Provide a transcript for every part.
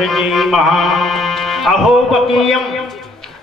सृजी महा। अहो बकीयम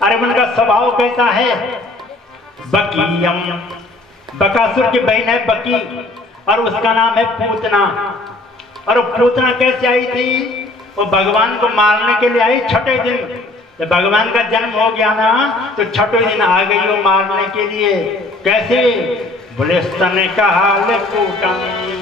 अरे उनका स्वभाव कैसा है? बकीयम बकासुर की बहन है बकी और उसका नाम है पूतना। और पूतना कैसे आई थी? वो भगवान को मारने के लिए आई छठे दिन। जब भगवान का जन्म हो गया ना तो छठे दिन आ गई वो मारने के लिए। कैसे? बोले स्तन कहा कूटम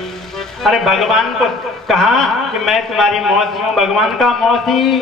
अरे भगवान को कहा कि मैं तुम्हारी मौसी हूँ, भगवान का मौसी।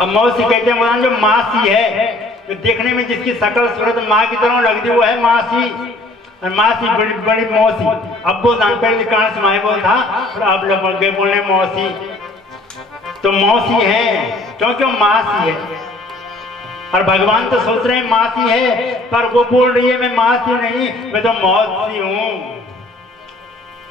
अब मौसी कहते हैं, भगवान, जो मासी है, जो देखने में जिसकी शकल सूरत माँ की तरह लगती वो है मासी। और मासी बड़ी बड़ी मौसी। अब वो जान पहले कारण समाये बोल था, और अब लोग गए बोलने मौसी। तो मौसी है, क्योंकि मासी है। और भगवान तो सोच रहे हैं, मासी है, पर वो बोल रही है, मैं मासी नहीं, मैं तो मौसी हूँ।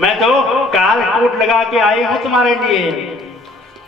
मैं तो कालकूट लगा के आई हूँ तुम्हारे लिए।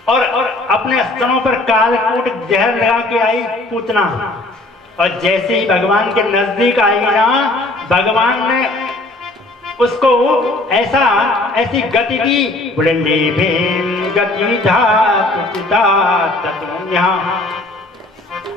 और और अपने स्तनों पर कालकूट जहर लगा के आई पूतना। और जैसे ही भगवान के नज़दीक आई ना, भगवान ने उसको ऐसा, ऐसी गति दी बोले, ले गति यहाँ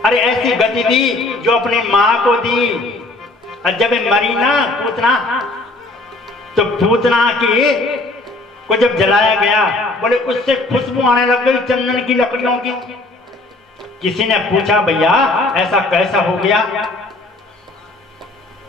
अरे ऐसी गति दी जो अपनी माँ को दी। और जब मरी ना, पूतना तो पूतना की को जब जलाया गया, बोले, उससे खुशबू आने लग गई चंदन की लकड़ियों की। किसी ने पूछा, भैया, ऐसा कैसा हो गया?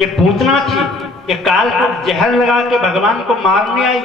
ये पूतना थी ये काल को जहर लगा के भगवान को मारने आई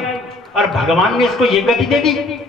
और भगवान ने इसको ये गति दे दी।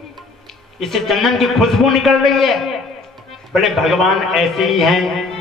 इससे चंदन की खुशबू निकल रही है। बोले, भगवान ऐसे ही हैं।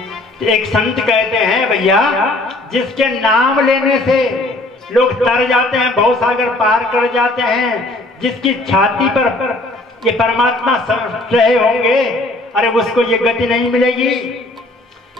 एक संत कहते हैं, भैया, जिसके नाम लेने से लोग तर जाते हैं, बहुत सागर पार कर जाते हैं, जिसकी छाती पर ये परमात्मा रहे होंगे, अरे उसको ये गति नहीं मिलेगी।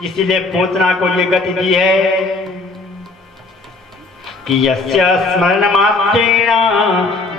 इसीलिए पोतना को ये गति दी है कि यस्य स्मरण मात्रेण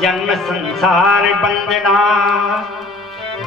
जन्म संसार बंदना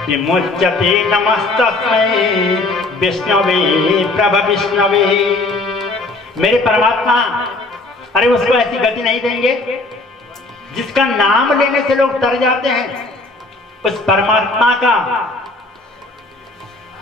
विमुच्यते नमस्तस्मै विष्णवे प्रभ विष्णवे मेरे परमात्मा अरे उसको ऐसी गति नहीं देंगे। जिसका नाम लेने से लोग तर जाते हैं, उस परमात्मा का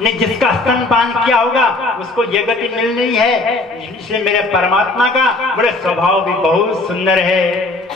ने जिसका स्तनपान किया होगा, उसको ये गति मिल रही है। इसलिए मेरे परमात्मा का बड़े स्वभाव भी बहुत सुंदर है।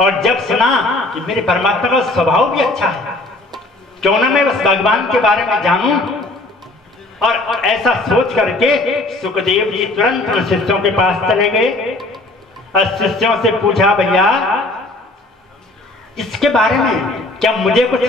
और जब सुना कि मेरे परमात्मा का स्वभाव भी अच्छा है, क्यों ना मैं उस भगवान के बारे में जानूं? और, ऐसा सोच करके सुखदेव जी तुरंत शिष्यों के पास चले गए और शिष्यों से पूछा भैया इसके बारे में क्या मुझे कुछ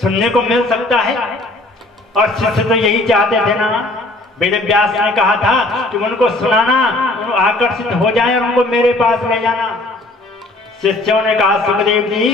सुनने को मिल सकता है? और शिष्य तो यही चाहते थे ना। वेद व्यास ने कहा था कि उनको सुनाना उनको आकर्षित हो जाए और उनको मेरे पास ले जाना। शिष्यों ने कहा सुखदेव जी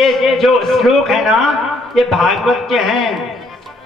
ये जो श्लोक है ना ये भागवत के हैं।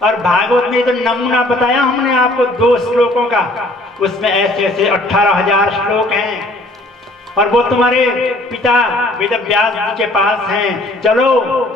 और भागवत में तो नमूना बताया हमने आपको दो श्लोकों का, उसमें ऐसे ऐसे अठारह हज़ार श्लोक हैं। और वो तुम्हारे पिता वेद व्यास जी के पास हैं। चलो,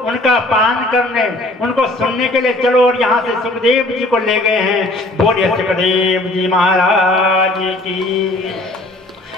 उनका पान करने, उनको सुनने के लिए चलो और यहाँ से सुखदेव जी को ले गए हैं। बोलिए सुखदेव जी महाराज की,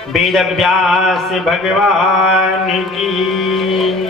वेद व्यास भगवान की।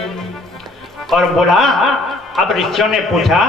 और बोला, अब ऋषियों ने पूछा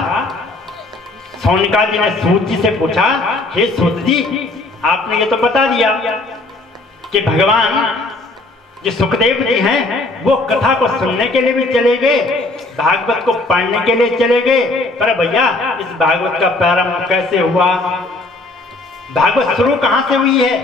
सोनिका जी ने सूत जी से पूछा, हे सूत जी आपने ये तो बता दिया कि भगवान जो सुखदेव जी हैं, वो कथा को सुनने के लिए भी चले गए, भागवत को पढ़ने के लिए चले गए। पर भैया, इस भागवत का प्रारंभ कैसे हुआ? भागवत शुरू कहाँ से हुई है?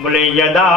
बोले, यदा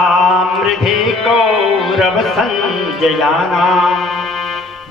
मृधि कौरव संजयाना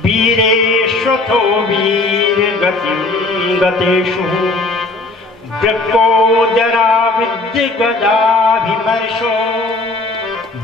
वीरेश्वथो वीर गति गतेषु। वृको जरा विद्य गदाभिमर्शो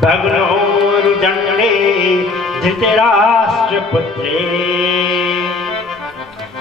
भग्नोरुदण्डे धृतराष्ट्रपुत्रे।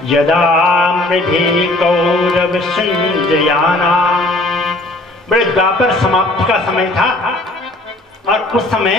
यदा मृधि कौरव संजयाना। बड़े द्वापर समाप्ति का समय था। और उस समय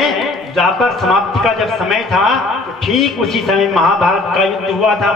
द्वापर समाप्ति का जब समय था तो ठीक उसी समय महाभारत का युद्ध हुआ था।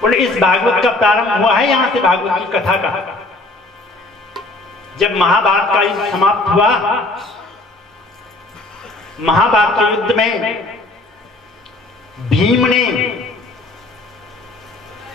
बोले इस भागवत का प्रारंभ हुआ है, यहाँ से भागवत की कथा का। जब महाभारत का युद्ध समाप्त हुआ, महाभारत के युद्ध में भीम ने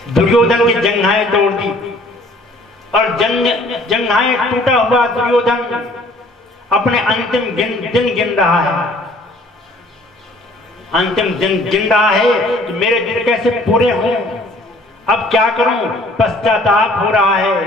दुर्योधन की जंघाएँ तोड़ दी। और जंग, जंघाएँ टूटा हुआ दुर्योधन अपने अंतिम गिन, दिन गिन रहा है। अंतिम दिन गिन रहा है कि मेरे दिन कैसे पूरे हों। अब क्या करूँ? पश्चाताप हो रहा है।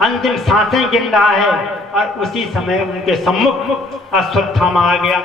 अंतिम साँसें गिन रहा है और उसी समय उनके सम्मुख अश्वत्थामा आ गया।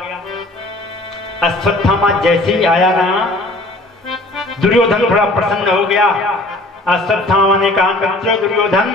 अश्वत्थामा जैसे ही आया ना दुर्योधन थोड़ा प्रसन्न हो गया। अश्वत्थामा ने कहा मित्र दुर्योधन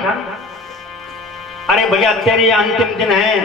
अरे भैया, तेरे अंतिम दिन है।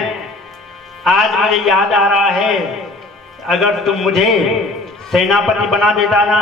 आज मुझे याद आ रहा है, अगर तुम मुझे सेनापति बना देता ना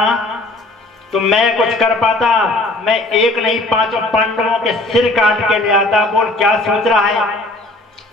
तो मैं कुछ कर पाता। मैं एक नहीं, पाँचों पांडवों के सिर काट के ले आता। बोल, क्या सोच रहा है?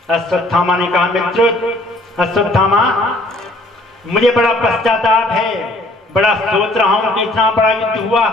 अश्वत्थामा ने कहा, मित्र, अश्वत्थामा, मुझे बड़ा पश्चाताप है। बड़ा सोच रहा हूँ कि इतना बड़ा युद्ध हुआ।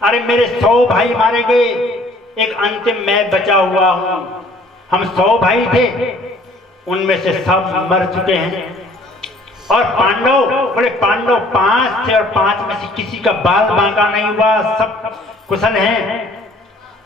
अरे मेरे सौ भाई मारे गए। एक अंतिम मैं बचा हुआ हूँ। हम सौ भाई थे, उनमें से सब मर चुके हैं। और पांडव बड़े पांडव पाँच थे और पाँच में से किसी का बाल बांका नहीं हुआ, सब कुशल हैं।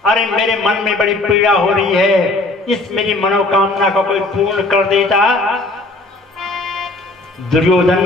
अरे, मेरे मन में बड़ी पीड़ा हो रही है। इस मेरी मनोकामना को कोई पूर्ण कर देता। दुर्योधन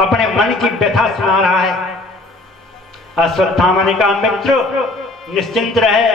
अपने मन की व्यथा सुना रहा है। अश्वत्थामा ने कहा, मित्र निश्चिंत रहे।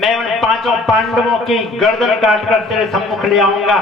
मैं उन पाँचों पांडवों की गर्दन काटकर तेरे सम्मुख ले आऊँगा।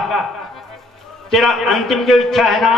तेरा अंतिम जो इच्छा है ना,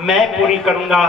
मैं पूरी करूँगा।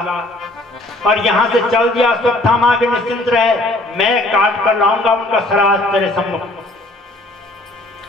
और यहाँ से चल दिया स्वत्थामा के निश्चिंत रहे। मैं काट कर लाऊँगा उनका सराज तेरे सम्मुख।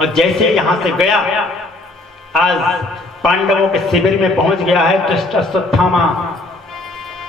और जैसे यहाँ से गया, आज पांडवों के शिविर में पहुँच गया है दुष्ट अश्वत्थामा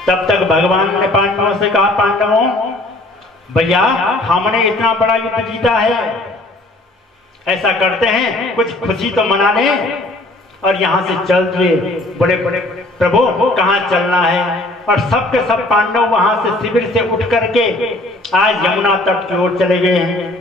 तब तक भगवान ने पांडवों से कहा, पांडवों भैया, हमने इतना बड़ा युद्ध जीता है। ऐसा करते हैं, कुछ खुशी तो मना लें। और यहाँ से चल दिए बड़े बड़े प्रभु, कहाँ चलना है? और सब के सब पांडव वहाँ से शिविर से उठ करके आज यमुना तट की ओर चले गए हैं।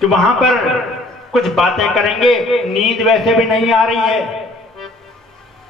कि वहाँ पर कुछ बातें करेंगे, नींद वैसे भी नहीं आ रही है।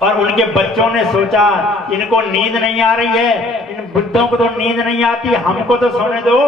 और उनके बच्चों ने सोचा, इनको नींद नहीं आ रही है, इन बुद्धों को तो नींद नहीं आती, हमको तो सोने दो।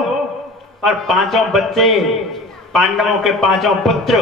और पाँचों बच्चे, पांडवों के पाँचों पुत्र,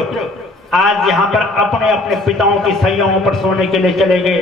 आज यहाँ पर अपने अपने पिताओं की सैयों पर सोने के लिए चले गए।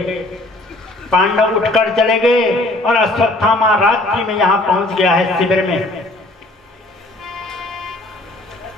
पांडव उठकर चले गए और अश्वत्थामा रात्रि में यहाँ पहुँच गया है शिविर में।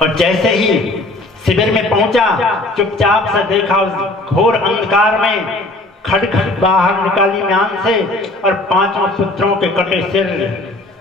और जैसे ही शिविर में पहुँचा, चुपचाप से देखा उस घोर अंधकार में खड़ बाहर निकाली म्यान से और पाँचों पुत्रों के कटे सिर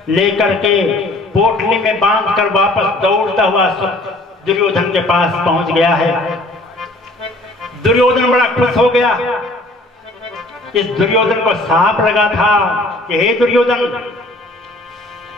लेकर के पोटली में बाँध कर वापस दौड़ता हुआ दुर्योधन के पास पहुँच गया है। दुर्योधन बड़ा खुश हो गया। इस दुर्योधन को साफ़ लगा था कि, हे दुर्योधन,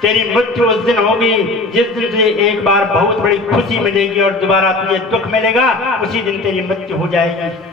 तेरी मृत्यु उस दिन होगी, जिस दिन तुझे एक बार बहुत बड़ी खुशी मिलेगी और दोबारा तुझे दुख मिलेगा, उसी दिन तेरी मृत्यु हो जाएगी।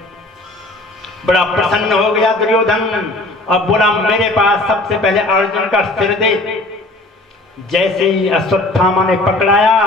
बड़ा प्रसन्न हो गया दुर्योधन। अब बोला, मेरे पास सबसे पहले अर्जुन का सिर दे। जैसे ही अश्वत्थामा ने पकड़ाया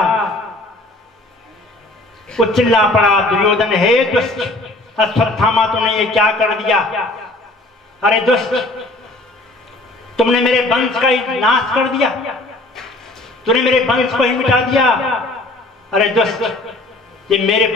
चिल्ला पड़ा दुर्योधन, हे दुष्ट, अश्वत्थामा तुमने ये क्या कर दिया? अरे दुष्ट, तुमने मेरे वंश का ही नाश कर दिया। तूने मेरे वंश को ही मिटा दिया। अरे दुष्ट, ये मेरे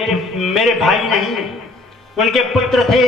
मेरे भाई नहीं उनके पुत्र थे,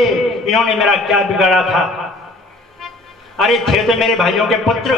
इन्होंने मेरा क्या बिगाड़ा था? अरे थे तो मेरे भाइयों के पुत्र।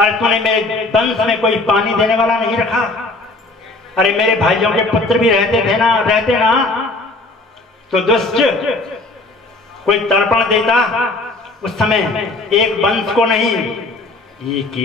अरे तूने मेरे वंश में कोई पानी देने वाला नहीं रखा? अरे मेरे भाइयों के पुत्र भी रहते थे ना, रहते ना? तो दुष्ट कोई तर्पण देता उस समय एक वंश को नहीं, एक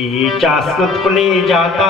ले जाता।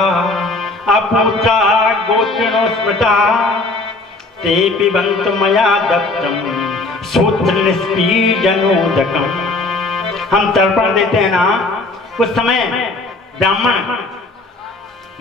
अपुत्रा गोत्रिणो स्मृता ते पिबंत मया दत्तम। सूत्र निष्पीजनोदकम हम तर्पण देते हैं ना। उस समय ब्राह्मण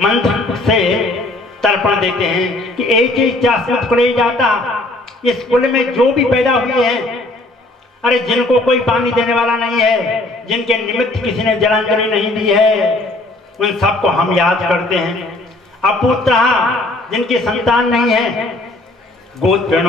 मंत्र से तर्पण देते हैं कि एक ही जासूस को ले जाता। इस कुल में जो भी पैदा हुए हैं, अरे जिनको कोई पानी देने वाला नहीं है, जिनके निमित्त किसी ने जलांजलि नहीं दी है, उन सबको हम याद करते हैं। अपुत्र जिनकी संतान नहीं है गोत्र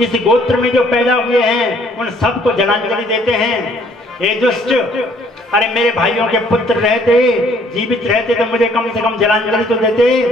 इस गोत्र में जो पैदा हुए हैं, उन सबको जलांजलि देते हैं। हे दुष्ट, अरे मेरे भाइयों के पुत्र रहते, जीवित रहते तो मुझे कम से कम जलांजलि तो देते।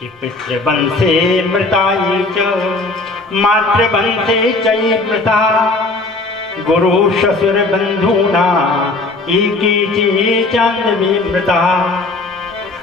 कि पितृवंशे मृताई च मातृवंशे चई मृता। गुरु ससुर बंधुना, एक मृता।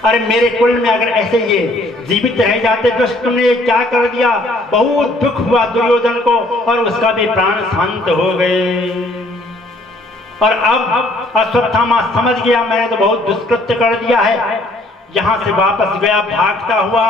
अरे मेरे कुल में अगर ऐसे ये जीवित रह जाते तो तुमने क्या कर दिया? बहुत दुख हुआ दुर्योधन को और उसका भी प्राण शांत हो गए। और अब अश्वत्थामा समझ गया, मैंने तो बहुत दुष्कृत्य कर दिया है। यहाँ से वापस गया, भागता हुआ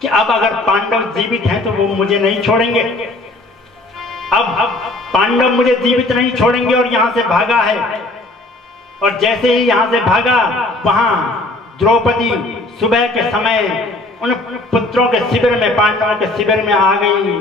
कि अब अगर पांडव जीवित हैं तो वो मुझे नहीं छोड़ेंगे। अब अब पांडव मुझे जीवित नहीं छोड़ेंगे और यहाँ से भागा है। और जैसे ही यहाँ से भागा, वहाँ द्रौपदी सुबह के समय उन पुत्रों के शिविर में, पांडवों के शिविर में आ गई।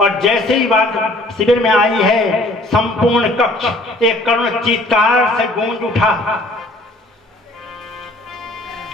और जैसे ही बात शिविर में आई है, संपूर्ण कक्ष एक करुण चीतकार से गूंज उठा।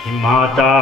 माता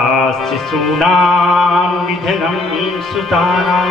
शिशूनाम निधनम सुतानाम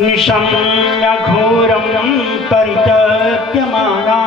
निशम्य घोरम परितप्यमाना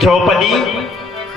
द्रौपदी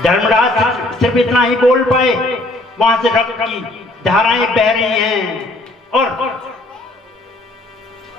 धर्मराज सिर्फ़ इतना ही बोल पाए, वहाँ से रक्त की धाराएँ बह रही हैं और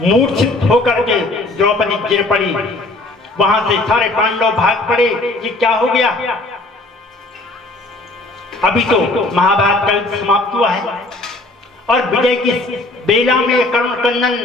मूर्छित होकर के द्रौपदी गिर पड़ी। वहाँ से सारे पांडव भाग पड़े कि क्या हो गया? अभी तो महाभारत का समाप्त हुआ है और विजय की बेला में करुण कंदन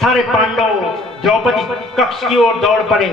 सारे पांडव द्रौपदी कक्ष की ओर दौड़ पड़े।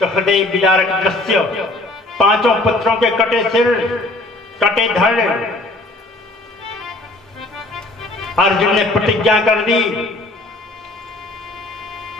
तो हृदय विदारक दृश्य पाँचों पुत्रों के कटे सिर, कटे धड़ अर्जुन ने प्रतिज्ञा कर दी,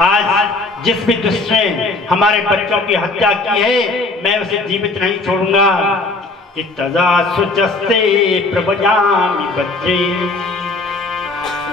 आज जिस भी दुष्ट ने हमारे बच्चों की हत्या की है, मैं उसे जीवित नहीं छोड़ूँगा। तजा सुचस्ते प्रभजामी बच्चे।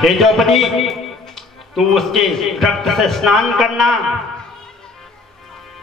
हे द्रौपदी तू उसके रक्त से स्नान करना।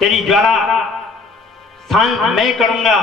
तेरी ज्वाला शांत मैं करूँगा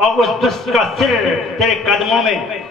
और उस दुष्ट का सिर तेरे कदमों में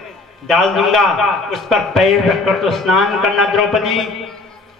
डाल दूँगा। उस पर पैर रखकर तो स्नान करना द्रौपदी।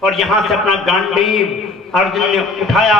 और यहाँ से अपना गांडीव अर्जुन ने उठाया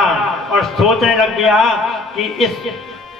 और सोचने लग गया कि इस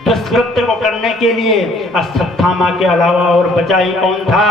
दुष्कृत्य को करने के लिए अश्वत्थामा के अलावा और बचा ही कौन था?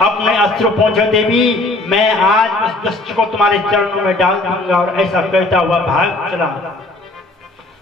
अपने अस्त्र पहुंचो देवी, मैं आज उस दुष्ट को तुम्हारे चरणों में डाल दूँगा और ऐसा कहता हुआ भाग चला।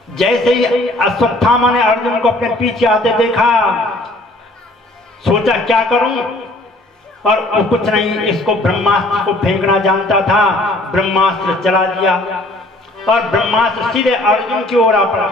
जैसे ही अश्वत्थामा ने अर्जुन को अपने पीछे आते देखा, सोचा क्या करूँ? और कुछ नहीं, इसको ब्रह्मास्त्र को फेंकना जानता था। ब्रह्मास्त्र चला दिया और ब्रह्मास्त्र सीधे अर्जुन की ओर आ पड़ा।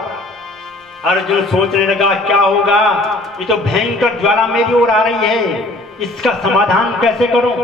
अर्जुन सोचने लगा, क्या होगा? ये तो भयंकर ज्वाला मेरी ओर आ रही है। इसका समाधान कैसे करूँ?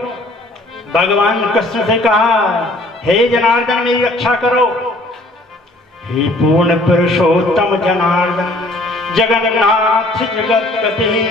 भगवान कृष्ण से कहा, हे जनार्दन, मेरी रक्षा करो। पूर्ण पुरुषोत्तम जनार्दन, जगन्नाथ जगतपति।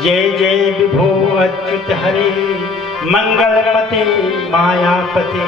जय जय विभो अच्युत हरे मायापते।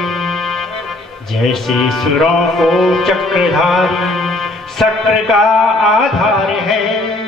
जय श्री सुरों को चक्रधारी शक्र का आधार है।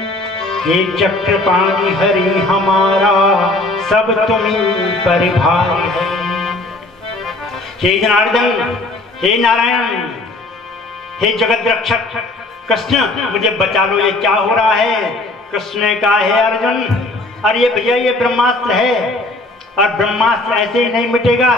हे चक्र पानी हरि हमारा, सब तुम्हें परिभार है। हे जनार्दन, हे नारायण हे जगत रक्षक, कृष्ण, मुझे बचा लो, ये क्या हो रहा है? कृष्ण ने कहा, है अर्जुन, अरे ये भैया, ये ब्रह्मास्त्र है, और ब्रह्मास्त्र ऐसे ही नहीं मिटेगा।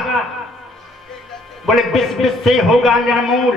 बोले विष विष से होगा निर्मूल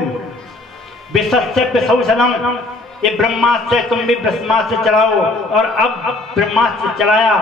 विषौषधम ये ब्रह्मास्त्र तुम भी ब्रह्मास्त्र चलाओ। और अब ब्रह्मास्त्र चलाया।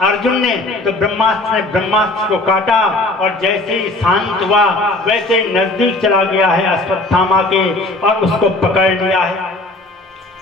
अर्जुन ने तो ब्रह्मास्त्र ने ब्रह्मास्त्र को काटा और जैसे ही शांत हुआ, वैसे नज़दीक चला गया है अश्वत्थामा के और उसको पकड़ लिया है।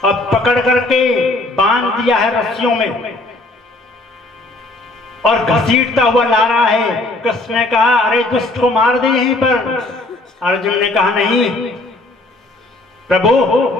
और पकड़ करके बाँध दिया है रस्सियों में और घसीटता हुआ ला रहा है। कृष्ण ने कहा, अरे दुष्ट को मार दे यहीं पर। अर्जुन ने कहा, नहीं, प्रभु,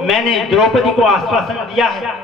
मैंने द्रौपदी को आश्वासन दिया है।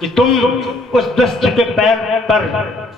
कि तुम उस दुष्ट के पैर पर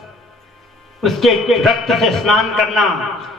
उसके रक्त से स्नान करना,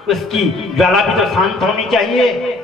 उसकी ज्वाला भी तो शांत होनी चाहिए।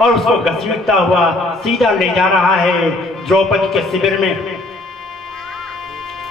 और उसको घसीटता हुआ सीधा ले जा रहा है द्रौपदी के शिविर में।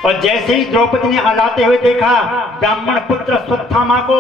और जैसे ही द्रौपदी ने अलाते हुए देखा, ब्राह्मण पुत्र स्वत्थामा को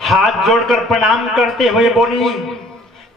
हाथ जोड़कर प्रणाम करते हुए बोली,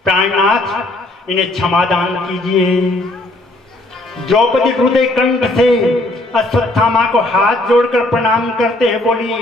प्राणनाथ, इन्हें क्षमादान कीजिए। द्रौपदी हृदय कंठ से अश्वत्थामा को हाथ जोड़कर प्रणाम करते हैं, बोली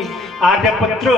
आर्यपुत्र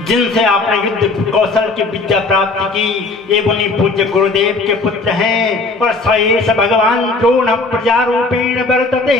जिनसे आपने युद्ध कौशल की विद्या प्राप्त की, ये मुनि पूज्य गुरुदेव के पुत्र हैं और सहेश भगवान द्रोण प्रजारूपेण वर्तते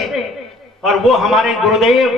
और वो हमारे गुरुदेव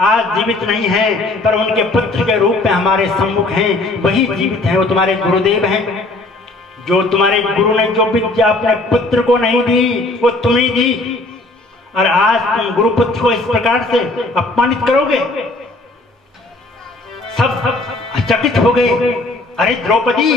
आज जीवित नहीं है, पर उनके पुत्र के रूप में हमारे सम्मुख हैं, वही जीवित हैं, वो तुम्हारे गुरुदेव हैं। जो तुम्हारे गुरु ने जो विद्या अपने पुत्र को नहीं दी, वो तुम्हें दी। और आज तुम गुरु पुत्र को इस प्रकार से अपमानित करोगे? सब चकित हो गए। अरे द्रौपदी,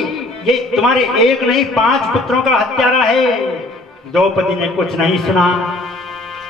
ये तुम्हारे एक नहीं, पाँच पुत्रों का हत्यारा है। द्रौपदी ने कुछ नहीं सुना।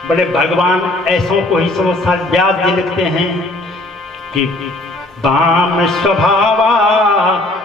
बड़े भगवान ऐसों को ही सौ साल ब्याज जी लिखते हैं कि बाम स्वभावा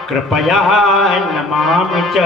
कृपया नमाम च।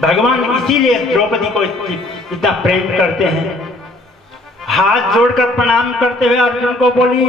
भगवान इसीलिए द्रौपदी को इतना प्रेम करते हैं। हाथ जोड़कर प्रणाम करते हुए अर्जुन को बोली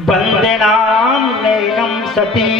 बंदे नाम नैनम सती।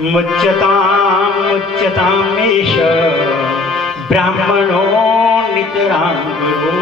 मुच्यताम मुच्यतामेश, ब्राह्मणो नितरांगो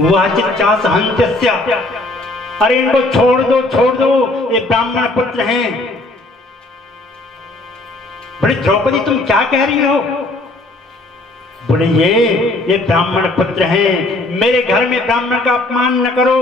वाचास हंत्य अरे इनको छोड़ दो छोड़ दो, ये ब्राह्मण पुत्र हैं। बोले, द्रौपदी, तुम क्या कह रही हो? बोले, ये ये ब्राह्मण पुत्र हैं। मेरे घर में ब्राह्मण का अपमान न करो।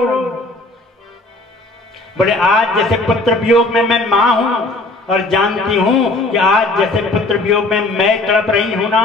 बोले, आज जैसे पुत्र वियोग में मैं माँ हूँ और जानती हूँ कि आज जैसे पुत्र वियोग में मैं तड़प रही हूँ ना।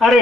अरे,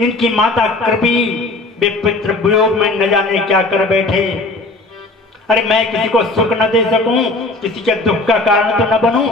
इनकी माता कृपी वे पुत्र वियोग में न जाने क्या कर बैठे। अरे मैं किसी को सुख न दे सकूँ, किसी के दुख का कारण तो न बनूं।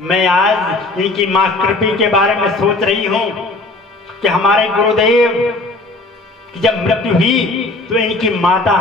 मैं आज इनकी माँ कृपी के बारे में सोच रही हूँ कि हमारे गुरुदेव की जब मृत्यु हुई तो इनकी माता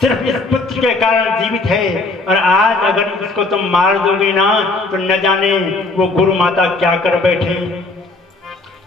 सिर्फ़ इस पुत्र के कारण जीवित है। और आज अगर इसको तुम मार दोगे ना तो न जाने वो गुरु माता क्या कर बैठे।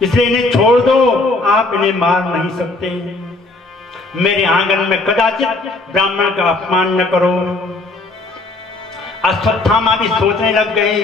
इसलिए इन्हें छोड़ दो। आप इन्हें मार नहीं सकते। मेरे आँगन में कदाचित ब्राह्मण का अपमान न करो। अश्वत्थामा भी सोचने लग गए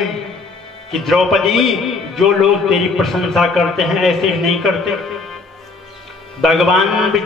कि द्रौपदी, जो लोग तेरी प्रशंसा करते हैं, ऐसे नहीं करते। भगवान भी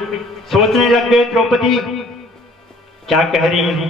सोचने लग गए, द्रौपदी, क्या कह रही है?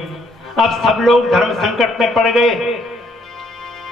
अब सब लोग धर्म संकट में पड़ गए।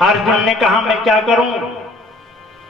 अर्जुन ने कहा, मैं क्या करूँ?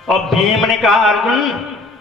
और भीम ने कहा, अर्जुन,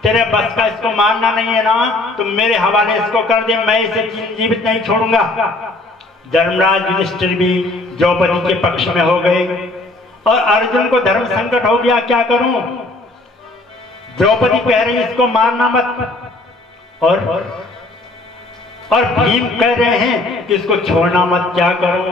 तेरे बस का इसको मारना नहीं है ना? तुम मेरे हवाले इसको कर दे, मैं इसे जीवित नहीं छोड़ूँगा। धर्मराज युधिष्ठिर भी द्रौपदी के पक्ष में हो गए। और अर्जुन को धर्म संकट हो गया, क्या करूँ? द्रौपदी कह रही, इसको मारना मत। और और भीम कह रहे हैं कि इसको छोड़ना मत, क्या करो?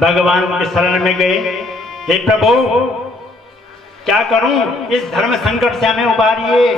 भगवान के शरण में गए। हे प्रभु क्या करूँ? इस धर्म संकट से हमें उबारिए।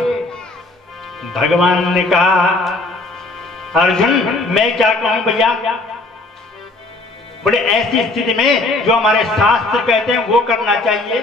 भगवान ने कहा, अर्जुन, मैं क्या कहूँ भैया? बोले ऐसी स्थिति में जो हमारे शास्त्र कहते हैं, वो करना चाहिए।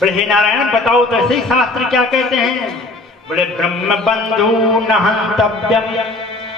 बोले हे नारायण, बताओ तो ऐसे शास्त्र क्या कहते हैं? बोले ब्रह्म बंधु नहंतव्यम,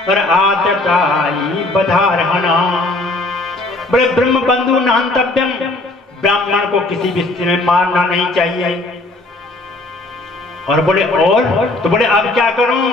और आदताई बधारहना बोले ब्रह्म बंधु नहंतव्यम ब्राह्मण को किसी भी स्थिति में मारना नहीं चाहिए। और बोले, और? तो बोले, अब क्या करूँ?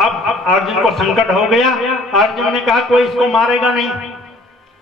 अब अब अर्जुन को संकट हो गया। अर्जुन ने कहा, कोई इसको मारेगा नहीं।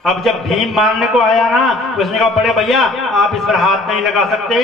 अब जब भीम मारने को आया ना तो उसने कहा, बड़े भैया, आप इस पर हाथ नहीं लगा सकते।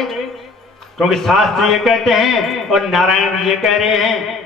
क्योंकि शास्त्र ये कहते हैं और नारायण ये कह रहे हैं।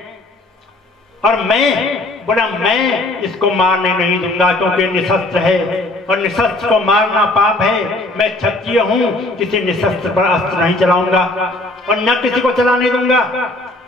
और मैं बोला मैं इसको मारने नहीं दूँगा, क्योंकि निशस्त्र है। और निशस्त्र को मारना पाप है। मैं क्षत्रिय हूँ, किसी निशस्त्र पर अस्त्र नहीं चलाऊँगा और न किसी को चलाने दूँगा।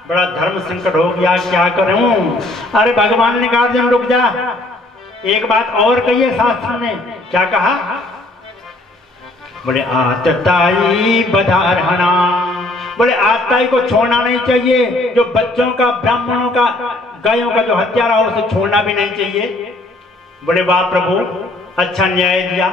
बड़ा धर्म संकट हो गया, क्या करूँ? अरे भगवान ने कहा, जन रुक जा। एक बात और कही है शास्त्र ने। क्या कहा? बोले, आतताई बधारहना। बोले, आतताई को छोड़ना नहीं चाहिए। जो बच्चों का, ब्राह्मणों का गायों का जो हत्यारा हो उसे छोड़ना भी नहीं चाहिए। बोले वाह प्रभु अच्छा न्याय दिया।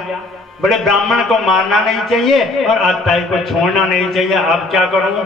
बोले ब्राह्मण को मारना नहीं चाहिए और आतताई को छोड़ना नहीं चाहिए। अब क्या करूँ?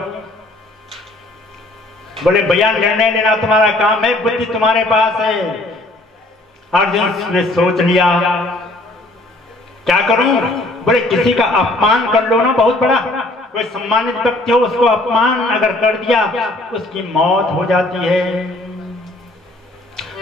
बोले भैया निर्णय लेना तुम्हारा काम है, बुद्धि तुम्हारे पास है। अर्जुन ने सोच लिया, क्या करूँ? बोले किसी का अपमान कर लो ना, बहुत बड़ा। कोई सम्मानित व्यक्ति हो, उसको अपमान अगर कर दिया, उसकी मौत हो जाती है।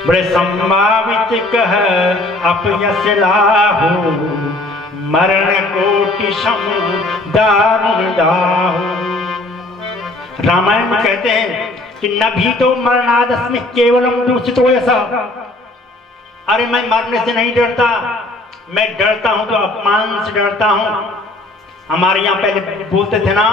बड़े संभावित कह, अपयस मरण कोटि सम रामायण में कहते हैं कि नभी तो मरणादस्मि केवलम दूषित हो ऐसा। अरे मैं मरने से नहीं डरता, मैं डरता हूँ तो अपमान से डरता हूँ। हमारे यहाँ पहले बोलते थे ना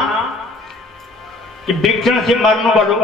कि विक्षण से मरनो बलो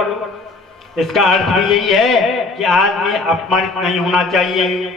इसका अर्थ भी यही है कि आदमी अपमानित नहीं होना चाहिए।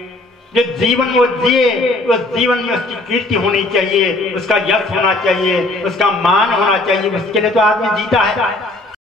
जो जीवन वो जिए उस जीवन में उसकी कीर्ति होनी चाहिए, उसका यश होना चाहिए, उसका मान होना चाहिए, उसके लिए तो आदमी जीता है।